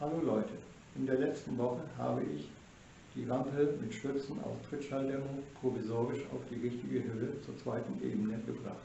Hallo Leute, in der letzten Woche habe ich die Rampe mit Stützen aus Trittschalldämmung provisorisch auf die richtige Höhe zur zweiten Ebene gebracht.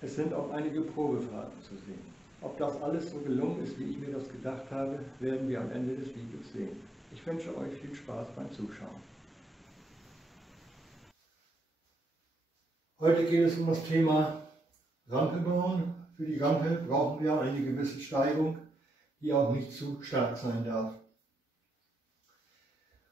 Es sind auch einige Probefahrten zu sehen. Ob das alles so gelungen ist, wie ich mir das gedacht habe, werden wir am Ende des Videos sehen. Ich wünsche euch viel Spaß beim Zuschauen. Heute geht es um das Thema Rampe bauen. Für die Rampe brauchen wir eine gewisse Steigung die auch nicht zu stark sein darf.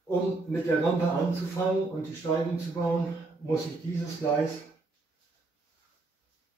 Um mit der Rampe anzufangen und die Steigung zu bauen, muss ich dieses Gleis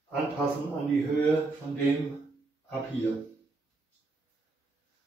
anpassen an die Höhe von dem ab hier.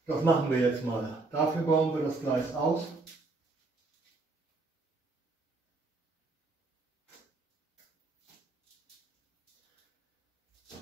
Das machen wir jetzt mal. Dafür bauen wir das Gleis aus.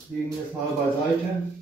Legen es mal beiseite.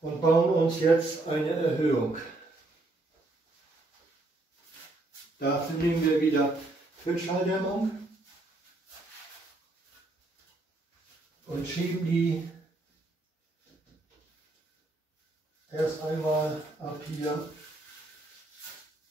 Und bauen uns jetzt eine Erhöhung. Dafür nehmen wir wieder Trittschalldämmung und schieben die erst einmal ab hier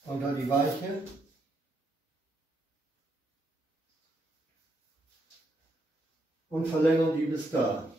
unter die Weiche. und verlängern die bis da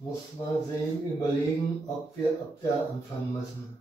muss man sehen, überlegen, ob wir ab der anfangen müssen.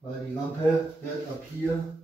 Weil die Lampe wird ab hier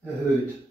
erhöht.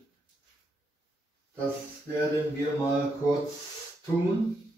Das werden wir mal kurz tun.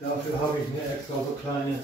Dafür habe ich mir extra so kleine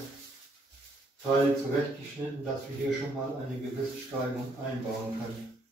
Teile zurechtgeschnitten, dass wir hier schon mal eine gewisse Steigung einbauen können.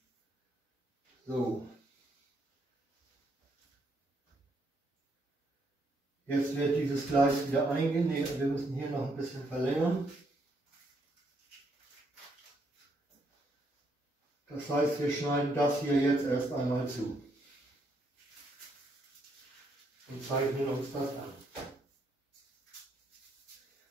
So. Jetzt wird dieses Gleis wieder eingenäht. Wir müssen hier noch ein bisschen verlängern. Das heißt, wir schneiden das hier jetzt erst einmal zu und zeichnen uns das an.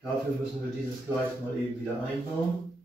Dafür müssen wir dieses Gleis mal eben wieder einbauen.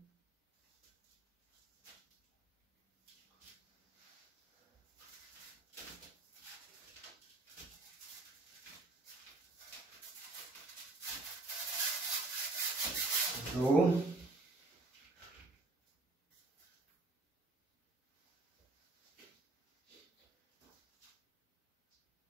So.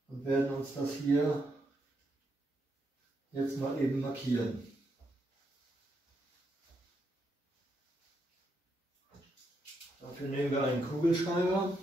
Und werden uns das hier jetzt mal eben markieren. Dafür nehmen wir einen Kugelschreiber.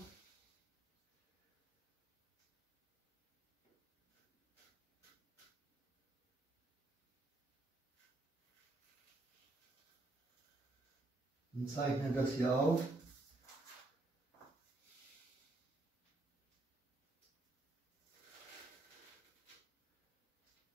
Und zeichne das hier auf.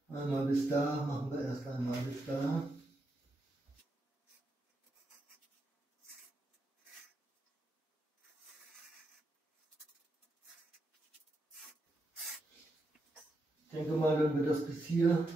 Einmal bis da, machen wir erst einmal bis da. Ich denke mal, wenn wir das bis hier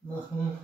machen,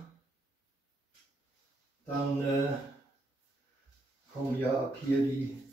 dann äh, kommen ja ab hier die,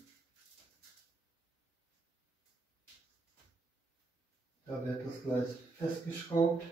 da wird das Gleis festgeschraubt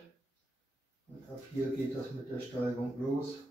und ab hier geht das mit der Steigung los.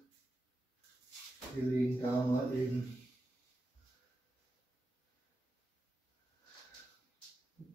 Wir legen da mal eben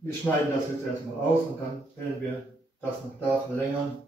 Wir schneiden das jetzt erstmal aus und dann werden wir das noch da verlängern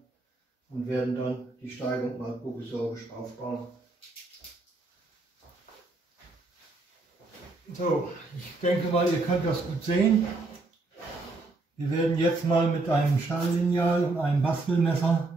und werden dann die Steigung mal provisorisch aufbauen. So, ich denke mal, ihr könnt das gut sehen. Wir werden jetzt mal mit einem Stahllineal und einem Bastelmesser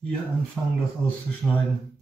hier anfangen, das auszuschneiden.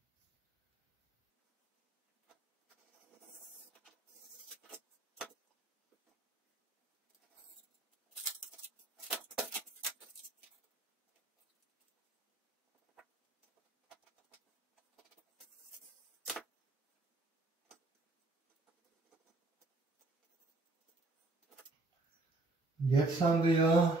Jetzt haben wir ja,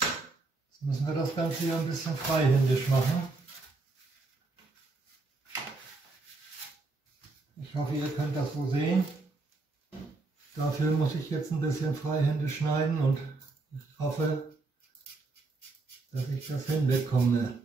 jetzt müssen wir das Ganze ja ein bisschen freihändisch machen. Ich hoffe, ihr könnt das so sehen. Dafür muss ich jetzt ein bisschen freihändisch schneiden und ich hoffe, dass ich das hinbekomme.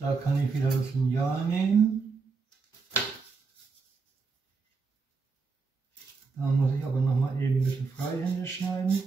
Da kann ich wieder das Lineal nehmen. Da muss ich aber noch mal eben ein bisschen freihändig schneiden.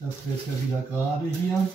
Das wird ja wieder gerade hier.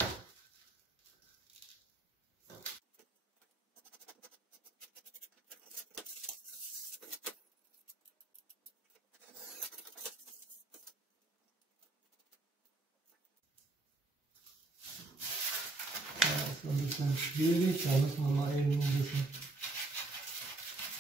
Bisschen schwierig. Da müssen wir mal eben ein bisschen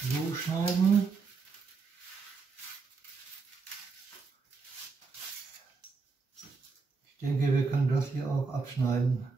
so schneiden. Ich denke, wir können das hier auch abschneiden.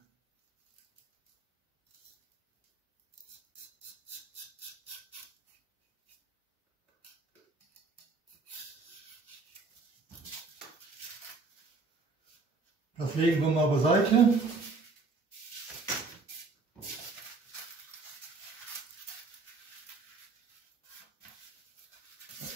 Das legen wir mal beiseite.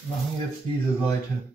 machen jetzt diese Seite.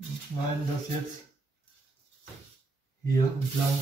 Und schneiden das jetzt hier entlang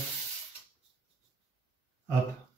ab.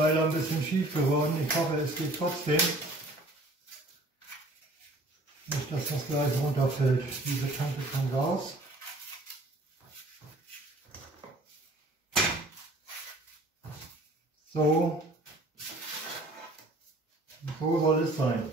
Leider ein bisschen schief geworden. Ich hoffe, es geht trotzdem. Nicht, dass das gleich runterfällt. Diese Kante kommt raus. So. So soll es sein.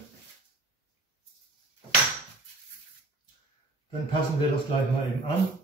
Dann passen wir das gleich mal eben an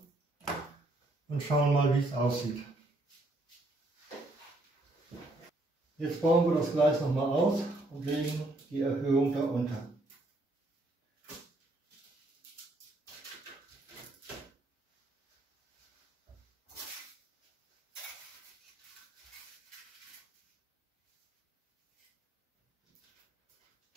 und schauen mal, wie es aussieht. Jetzt bauen wir das Gleis nochmal aus und legen die Erhöhung darunter.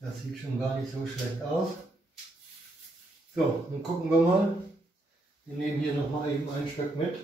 Das sieht schon gar nicht so schlecht aus. So, nun gucken wir mal. Wir nehmen hier nochmal eben ein Stück mit.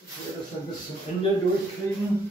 Dass wir das dann bis zum Ende durchkriegen.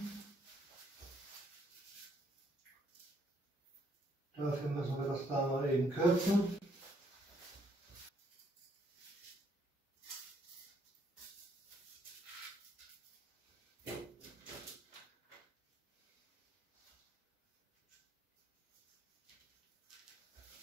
Dafür müssen wir das da mal eben kürzen.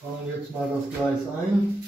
Bauen jetzt mal das Gleis ein.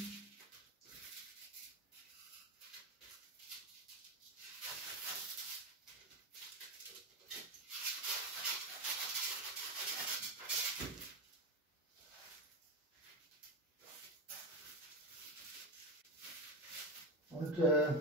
Und äh,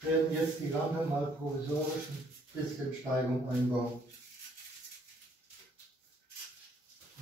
werden jetzt die Rampe mal provisorisch ein bisschen Steigung einbauen.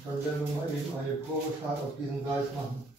Dann werden wir mal eben eine Probefahrt auf diesem Gleis machen,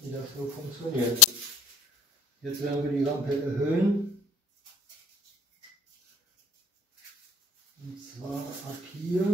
wie das so funktioniert. Jetzt werden wir die Rampe erhöhen. Und zwar ab hier.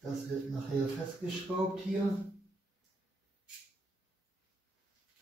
Das wird nachher festgeschraubt hier.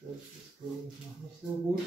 Das ist glaube ich noch nicht so gut.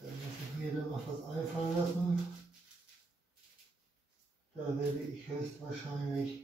Da muss ich mir dann noch was einfallen lassen. Da werde ich höchstwahrscheinlich,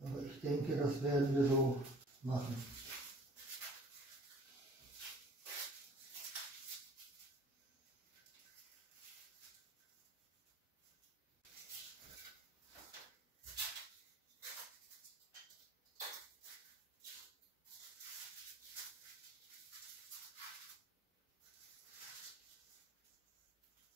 aber ich denke, das werden wir so machen.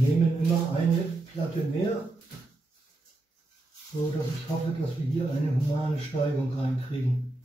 Nehmen immer eine Platte mehr, so dass ich hoffe, dass wir hier eine humane Steigung reinkriegen.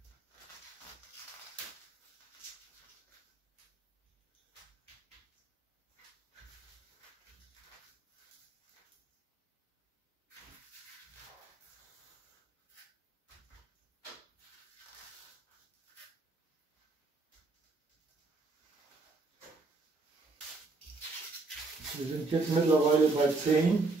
Wir sind jetzt mittlerweile bei 10.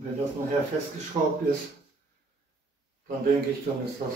wenn das nachher festgeschraubt ist, dann denke ich, dann ist das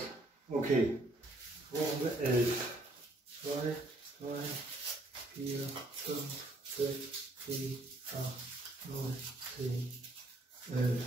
okay. Wir 11. 2, 3, 4, 5, 6, 7, 8, 9, 10, 11.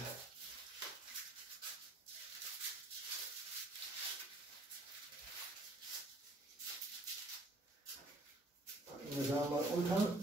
Packen wir da mal unter.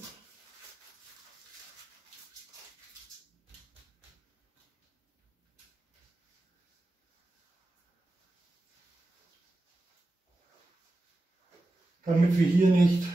Damit wir hier nicht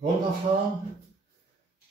runterfahren,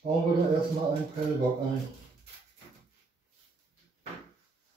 bauen wir da erstmal einen Prellbock ein.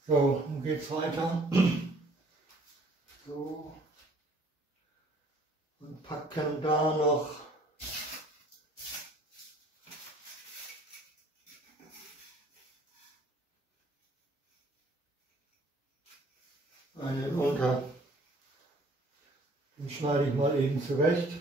So, nun geht es weiter. So. Und packen da noch einen unter. Den schneide ich mal eben zurecht.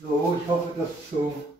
So, ich hoffe, dass so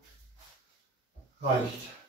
reicht.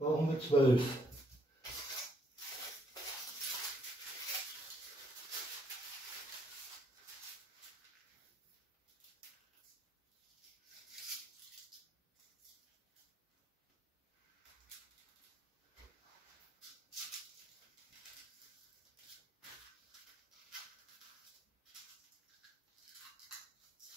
Volgende 12.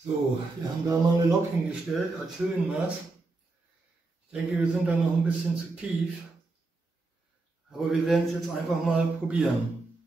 So, wir haben da mal eine Lok hingestellt als Höhenmaß. Ich denke, wir sind da noch ein bisschen zu tief. Aber wir werden es jetzt einfach mal probieren.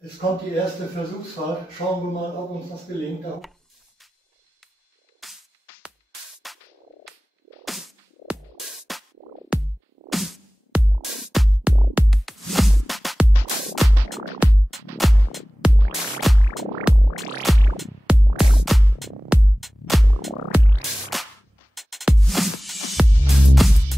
Es kommt die erste Versuchsfahrt. Schauen wir mal, ob uns das gelingt.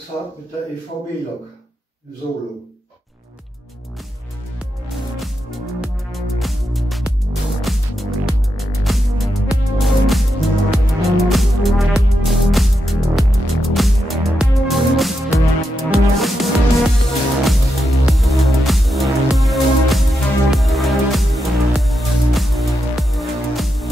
Versuchsfahrt mit der EVB-Lok, Solo.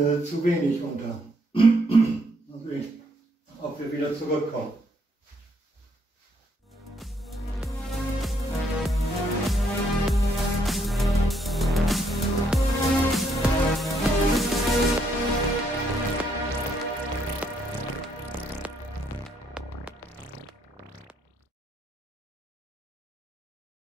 Äh, zu wenig unter. Also ich, ob wir wieder zurückkommen.